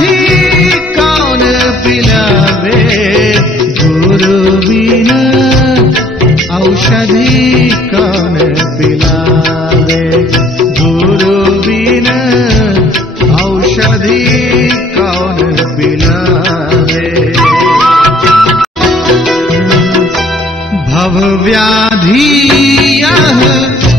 de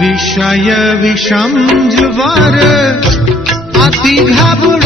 विषय विषम विषं अति अतिघु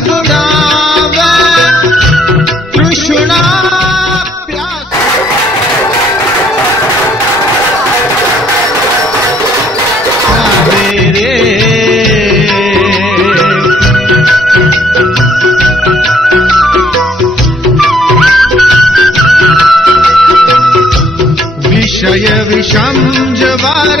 शय विषं जवार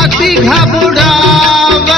अतिघुडाव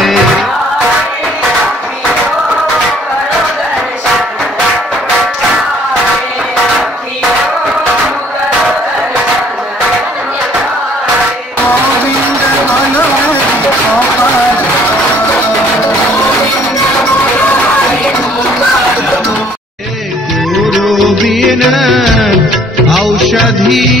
औषधी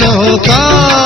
शोका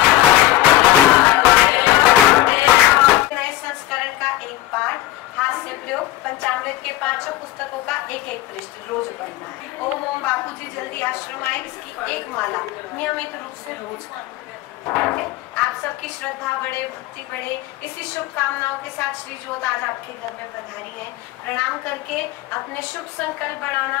भक्ति बढ़े इसी शुभकामनाओं के साथ श्री जोत आज आपके घर में पधारी है। प्रणाम करके अपने शुभ संकल्प बढ़ाना।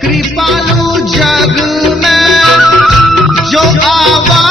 कृपालु जग जो आवा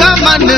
गमन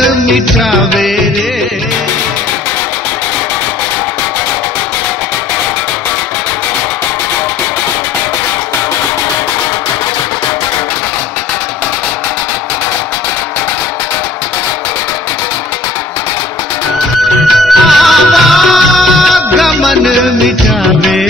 आवागमन मिटावे।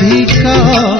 सभी का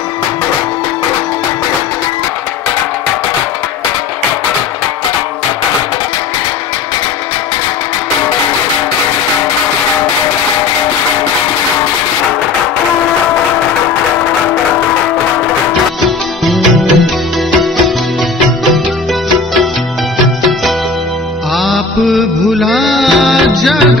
जग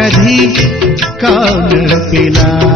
औषधि कौन पिला।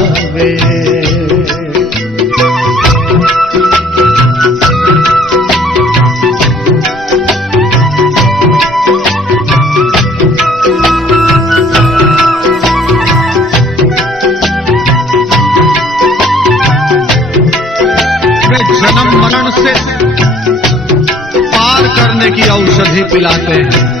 पिलाते हैं।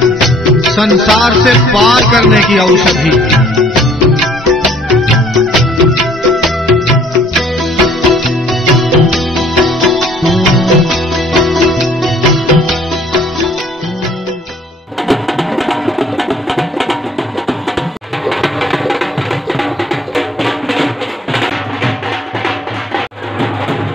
संसार से पार करने की औषधि।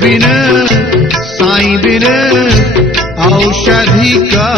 बिन साई बिन औषधि का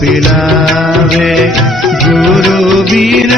पिलावे गुरु बीर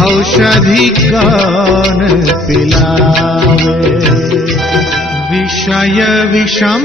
औषधि कला विषय विषम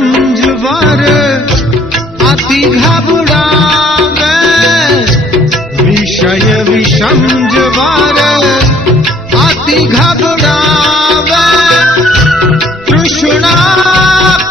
वर अति घुराव विषय विषम ज्वर अति अतिघुराव तृष्णा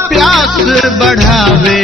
प्यास बढ़ावे।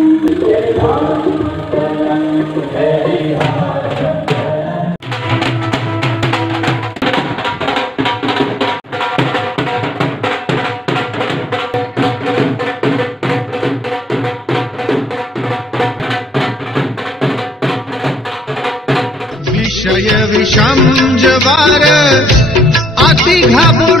आती घाबुड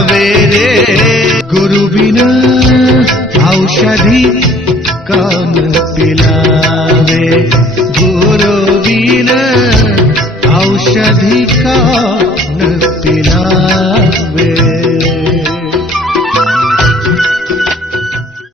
मिटावे रे गुरु बिना औषधि पिलावे